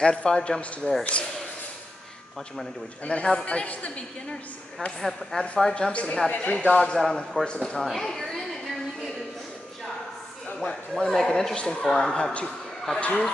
add five jumps to theirs. Watch them run into each, and then have, I- Finish the beginners. have, have, add five jumps and have three dogs out on the course at a time. Yeah, you're in it, you're making it. Want, want to make it interesting for them, have two, have two,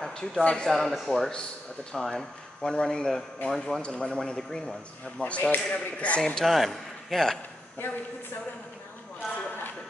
have two dogs out on the course at the time, one running the orange ones and one running the green ones. Have them all start at the same time. Yeah. Yeah, we put soda in the finale one, see what happens.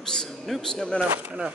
Oops, oops, no, no, no, no, no.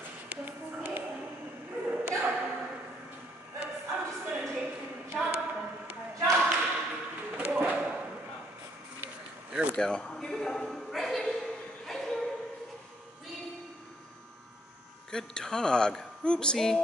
There we go. Good dog. Oopsie.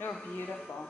They were beautiful.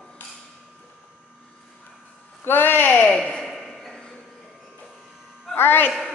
Good. All right.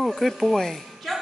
Oh, good boy. Jump.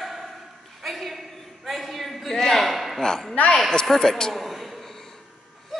Right here. Right here. Good yeah. job. Wow. Nice. That's perfect. Good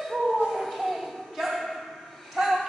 boy. Okay. Jump. Tuck.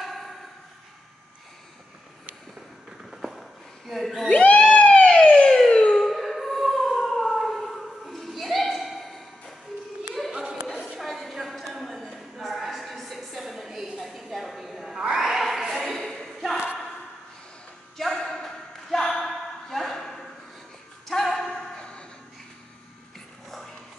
Good boy. Yeah.